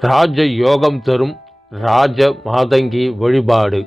ராஜ யோகம் தரும் ராஜ மாதங்கி வழிபாடு.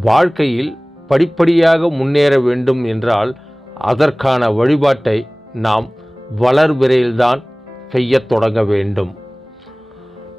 வாழ்க்கையில் படிப்படியாக முன்னேற வேண்டும் என்றால் அதற்கான வழிபாட்டை நாம் வளர்பிறையில்தான் செய்யத் தொடங்க வேண்டும்.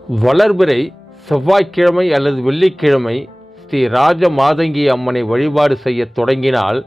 வளர்பிறை செவ்வாய்க்கிழமை அல்லது வெள்ளிக்கிழமை ஸ்ரீ ராஜ மாதங்கி அம்மனை வழிபாடு செய்யத் தொடங்கினால்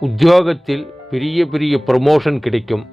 உத்தியோகத்தில் பெரிய பெரிய ப்ரமோஷன் கிடைக்கும்.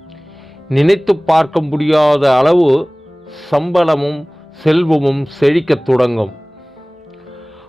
நினைத்து பார்க்க முடியாத அளவு சம்பளமும் செல்வமும் செழிக்கத் தொடங்கும்.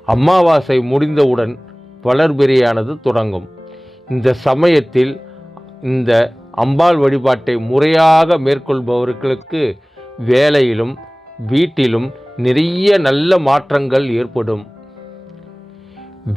அமாவாசை முடிந்தவுடன் வளர்பிறையானது தொடங்கும். இந்த சமயத்தில் இந்த அம்பாள் வழிபாட்டை முறையாக மேற்கொள்பவர்களுக்கு வேலையிலும் வீட்டிலும் நிறைய நல்ல மாற்றங்கள் ஏற்படும்.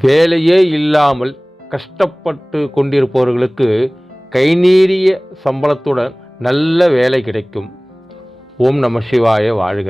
வேலையே இல்லாமல் கஷ்டப்பட்டு கொண்டிருப்பவர்களுக்கு கைநீறிய சம்பளத்துடன் நல்ல வேலை கிடைக்கும். ஓம் நம சிவாய வாழ்க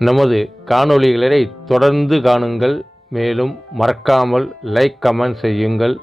நமது காணொளிகளை தொடர்ந்து காணுங்கள் மேலும் மறக்காமல் லைக் கமெண்ட் செய்யுங்கள்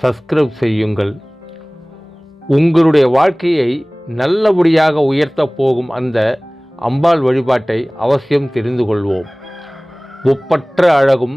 சப்ஸ்கிரைப் செய்யுங்கள் உங்களுடைய வாழ்க்கையை நல்லபடியாக உயர்த்தப் போகும் அந்த அம்பாள் வழிபாட்டை அவசியம் தெரிந்து கொள்வோம் ஒப்பற்ற அழகும்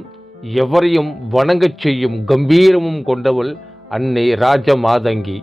எவரையும் வணங்கச் செய்யும் கம்பீரமும் கொண்டவள் அன்னை ராஜமாதங்கி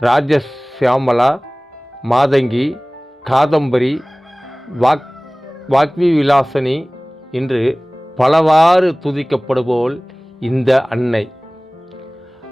ராஜசியாமலா மாதங்கி காதம்பரி வாக் வாக்வி விலாசனி என்று பலவாறு துதிக்கப்படுபோல் இந்த அன்னை.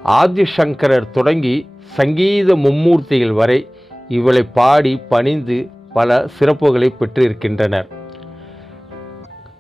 ஆதிசங்கரர் தொடங்கி சங்கீத மும்மூர்த்திகள் வரை இவளை பாடி பணிந்து பல சிறப்புகளை பெற்றிருக்கின்றனர்.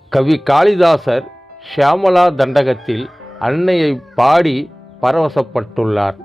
கவி காளிதாசர் ஷியாமலா தண்டகத்தில் அன்னையை பாடி பரவசப்பட்டுள்ளார்.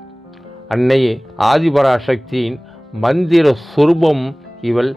அன்னையே ஆதிபராசக்தியின் மந்திர சுரூபம் இவள்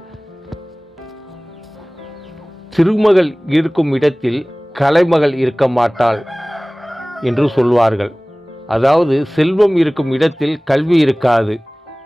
திருமகள் இருக்கும் இடத்தில் கலைமகள் இருக்க மாட்டாள் என்று சொல்வார்கள். அதாவது செல்வம் இருக்கும் இடத்தில் கல்வி இருக்காது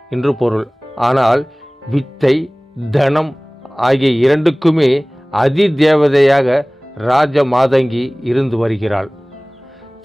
என்று பொருள். ஆனால் வித்தை தனம் ஆகிய இரண்டுக்குமே அதி தேவதையாக ராஜ மாதங்கி இருந்து வருகிறாள்.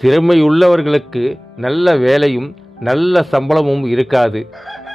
திறமை உள்ளவர்களுக்கு நல்ல வேலையும் நல்ல சம்பளமும் இருக்காது.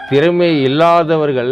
திறமை இல்லாதவர்கள்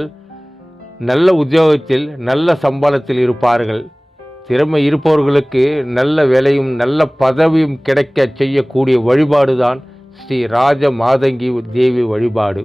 நல்ல உத்தியோகத்தில் நல்ல சம்பளத்தில் இருப்பார்கள். திறமை இருப்பவர்களுக்கு நல்ல வேலையும் நல்ல பதவியும் கிடைக்க செய்யக்கூடிய வழிபாடு தான் ஸ்ரீ ராஜ மாதங்கி தேவி வழிபாடு.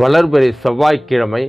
வளர்பிறை செவ்வாய்க்கிழமை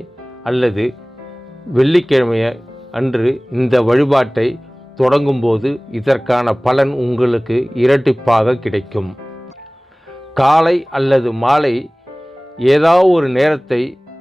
அல்லது வெள்ளிக்கிழமை அன்று இந்த வழிபாட்டை தொடங்கும்போது இதற்கான பலன் உங்களுக்கு இரட்டிப்பாக கிடைக்கும். காலை அல்லது மாலை ஏதாவது ஒரு நேரத்தை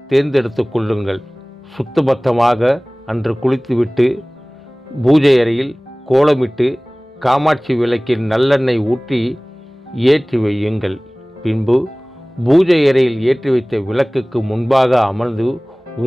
தேர்ந்தெடுத்து கொள்ளுங்கள். சுத்தபத்தமாக அன்று குளித்துவிட்டு பூஜை அறையில் கோலமிட்டு காமாட்சி விளக்கில் நல்லெண்ணெய் ஊற்றி ஏற்றி வையுங்கள். பின்பு பூஜை அறையில் ஏற்றி வைத்த விளக்குக்கு முன்பாக அமர்ந்து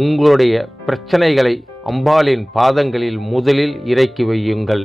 உங்களுடைய பிரச்சனைகளை அம்பாளின் பாதங்களில் முதலில் இறக்கி வையுங்கள்.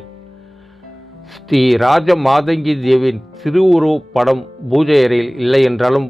ஸ்ரீ ராஜ மாதங்கி தேவியின் திருவுருவ படம் பூஜை அறையில் இல்லை என்றாலும்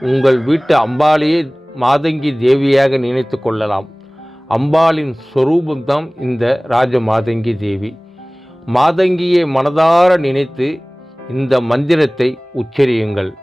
உங்கள் வீட்டு அம்பாளையே மாதங்கி தேவியாக நினைத்து கொள்ளலாம். அம்பாளின் சொரூபம்தான் இந்த ராஜ மாதங்கி தேவி. மாதங்கியை மனதார நினைத்து இந்த மந்திரத்தை உச்சரியுங்கள்.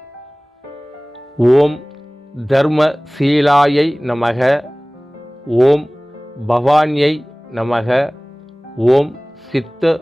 ஓம் தர்ம சீலாயை நமக. ஓம் பவானியை நமக. ஓம் சித்த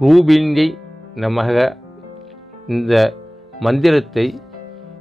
ரூபிணியை நமக. இந்த மந்திரத்தை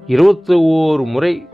இருபத்தி ஓரு முறை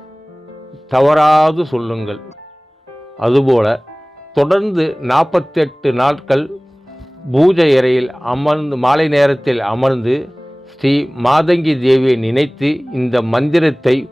தவறாது சொல்லுங்கள். அதுபோல தொடர்ந்து நாற்பத்தெட்டு நாட்கள் பூஜை அறையில் அமர்ந்து மாலை நேரத்தில் அமர்ந்து ஸ்ரீ மாதங்கி தேவியை நினைத்து இந்த மந்திரத்தை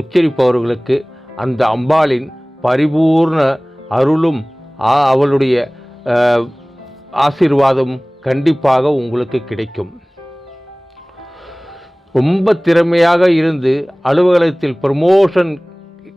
உச்சரிப்பவர்களுக்கு அந்த அம்பாளின் பரிபூர்ண அருளும் அவளுடைய ஆசீர்வாதம் கண்டிப்பாக உங்களுக்கு கிடைக்கும். ரொம்ப திறமையாக இருந்து அலுவலகத்தில் ப்ரமோஷன்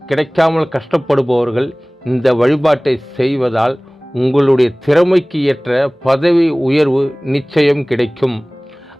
கிடைக்காமல் கஷ்டப்படுபவர்கள் இந்த வழிபாட்டை செய்வதால் உங்களுடைய திறமைக்கு ஏற்ற பதவி உயர்வு நிச்சயம் கிடைக்கும்.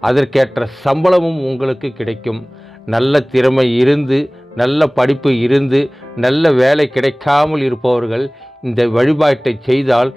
அதற்கேற்ற சம்பளமும் உங்களுக்கு கிடைக்கும். நல்ல திறமை இருந்து நல்ல படிப்பு இருந்து நல்ல வேலை கிடைக்காமல் இருப்பவர்கள் இந்த வழிபாட்டை செய்தால்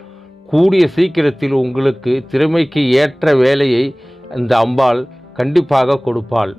கூடிய சீக்கிரத்தில் உங்களுக்கு திறமைக்கு ஏற்ற வேலையை இந்த அம்பாள் கண்டிப்பாக கொடுப்பாள்.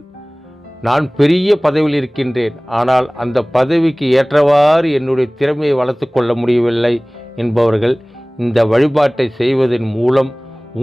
நான் பெரிய பதவியில் இருக்கின்றேன். ஆனால் அந்த பதவிக்கு ஏற்றவாறு என்னுடைய திறமையை வளர்த்து கொள்ள முடியவில்லை என்பவர்கள் இந்த வழிபாட்டை செய்வதன் மூலம்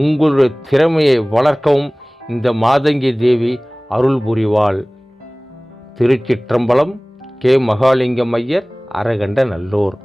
உங்களுடைய திறமையை வளர்க்கவும் இந்த மாதங்கி தேவி அருள் புரிவாள். திருச்சிற்றம்பலம் கே மகாலிங்கம் ஐயர் அரகண்ட நல்லூர்.